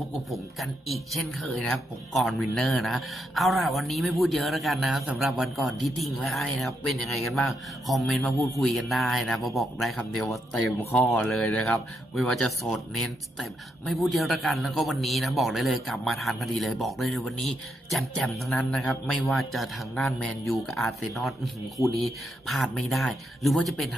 พบกับผมกันอีกเช่นเคยนะครับ ผมก่อนวินเนอร์นะ เอาล่ะวันนี้ไม่พูดเยอะแล้วกันนะสำหรับวันก่อนที่ทิ้งไว้ให้นะครับ เป็นยังไงกันบ้าง คอมเมนต์มาพูดคุยกันได้นะพราบอกได้คำเดียวว่าเต็มข้อเลยนะครับ ไม่ว่าจะสดเน้นสเต็ปไม่พูดเยอะแล้วกัน แล้วก็วันนี้นะบอกได้เลยกลับมาทันพอดีเลยบอกได้เลยวันนี้แจ่มๆทั้งนั้นนะครับ ไม่ว่าจะทางด้านแมนยูกับอาร์เซนอลอื้อหือคู่นี้พลาดไม่ได้ หรือว่าจะเป็นท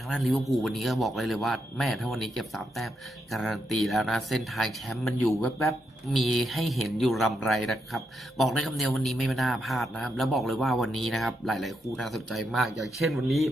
างด้านลิเวอร์พูลวันนี้ก็บอกเลยเลยว่าแม่ถ้าวันนี้เก็บสามแต้มการันตีแล้วนะเส้นทางแชมป์มันอยู่แวบๆ มีให้เห็นอยู่รำไรนะครับ บอกได้คำเดียววันนี้ไม่น่าพลาดนะครับ แล้วบอกเลยว่าวันนี้นะครับ หลาย ๆ คู่น่าสนใจมาก อย่างเช่นวันนี้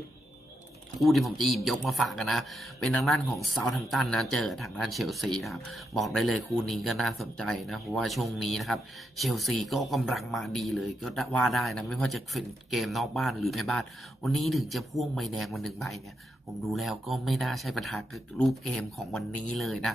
คู่ที่ผมจะหยิบยกมาฝากกันนะ เป็นทางด้านของเซาท์แฮมตันนะเจอทางด้านเชลซีนะครับ บอกได้เลยคู่นี้ก็น่าสนใจนะ เพราะว่าช่วงนี้นะครับ เชลซีก็กำลังมาดีเลยก็ว่าได้นะ ไม่ว่าจะเป็นเกมนอกบ้านหรือในบ้าน วันนี้ถึงจะพ่วงใบแดงมาหนึ่งใบเนี่ย ผมดูแล้วก็ไม่น่าใช่ปัญหากับรูปเกมของวันนี้เลยนะ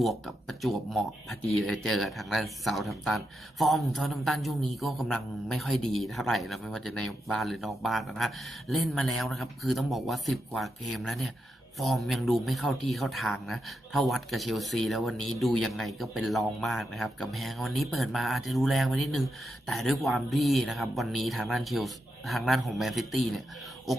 บวกกับประจวบเหมาะพอดีเลยเจอทางด้านเซาท์แฮมป์ตัน ฟอร์มเซาท์แฮมป์ตันช่วงนี้ก็กำลังไม่ค่อยดีเท่าไหร่นะไม่ว่าจะในบ้านหรือนอกบ้านนะฮะเล่นมาแล้วนะครับ คือต้องบอกว่า 10 กว่าเกมแล้วเนี่ยฟอร์มยังดูไม่เข้าที่เข้าทางนะ ถ้าวัดกับเชลซีแล้ววันนี้ดูยังไงก็เป็นรองมากนะครับกำแพงวันนี้เปิดมาอาจจะดูแรงไปนิดนึง แต่ด้วยความที่นะครับ วันนี้ทางด้านเชลซี ทางด้านของแมนซิตี้เนี่ย โอ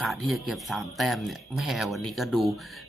กาสที่จะเก็บ 3 แต้มเนี่ยแม่วันนี้ก็ดู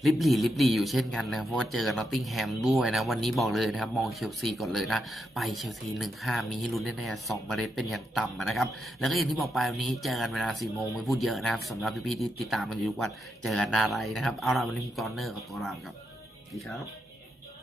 ริบหรี่ริบหรี่อยู่เช่นกันนะเพราะว่าเจอนอตติงแฮมด้วยนะ วันนี้บอกเลยนะครับ มองเชลซีก่อนเลยนะ ไปเชลซีหนึ่งห้ามีให้ลุ้นแน่ๆสองเมล็ดเป็นอย่างต่ำนะครับ แล้วก็อย่างที่บอกไปวันนี้เจอกันเวลาสี่โมงไม่พูดเยอะนะครับสำหรับพี่ๆที่ติดตามมันอยู่ทุกวันเจอกันนาไรนะครับ เอาละวันนี้ผมกอนเนอร์กับตัวรามครับสวัสดีครับ